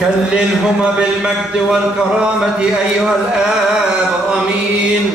كللهما بالمجد والكرامة أيها الآب آمين.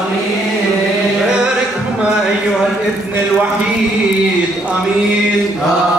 آمين. باركهما أيها الابن الوحيد آمين. آمين.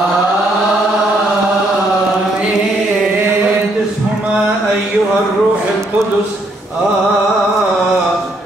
قدسهما أيها الروح القدس آه. آمين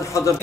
والآن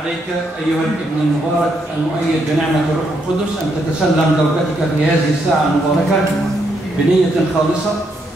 عليك أيها الابن المبارك المؤيد بنعمة الروح القدس أن تتسلم زوجتك في هذه الساعة المباركة بنية خالصة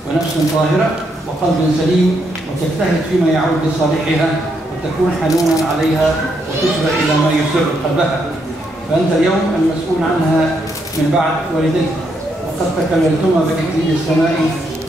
ونفس طاهرة وقلب سليم وتجتهد فيما يعود لصالحها وتكون حنونا عليها وتشبع إلى ما يسر قلبها. فأنت اليوم المسؤول عنها من بعد والديك. وقد تكللتما بإكليل السماء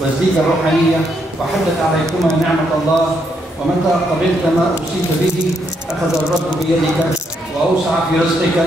والزيجة الروحانية وحدت عليكما نعمة الله ومتى قبلت ما أوصيت به أخذ الرب بيدك وأوسع في رزقك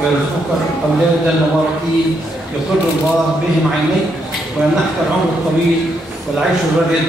ويرزقك أولادا مباركين. يقر الله بهم عينيك ويمنحك العمر الطويل والعيش الرغد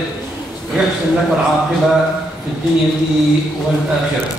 ويحسن لك العاقبة في الدنيا والآخرة.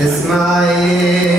اسمعي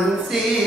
وانسي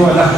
بالخضوع له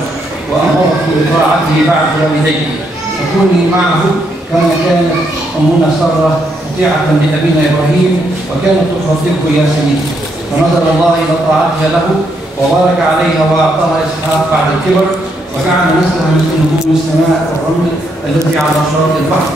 وأمرك بطاعته بعد والديك فكوني معه كما كانت أمنا سارة مطيعة لأبينا إبراهيم وكانت تخاطبه يا سيدي فنظر الله إلى طاعتها له وبارك عليها وأعطاها إسحاق بعد الكبر. وجعل نسلها مثل نجوم السماء والرمل التي على شاطئ البحر.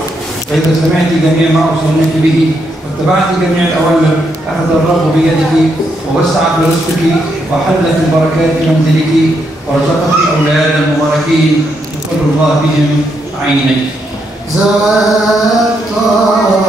فإذا سمعت جميع ما أوصيناك به واتبعت جميع الأوامر أخذ الرب بيدك ووسع في رزقك وحلت البركات منزلك ورزقك أولادا مباركين يقر الله بهم عينيك. زواج طاهر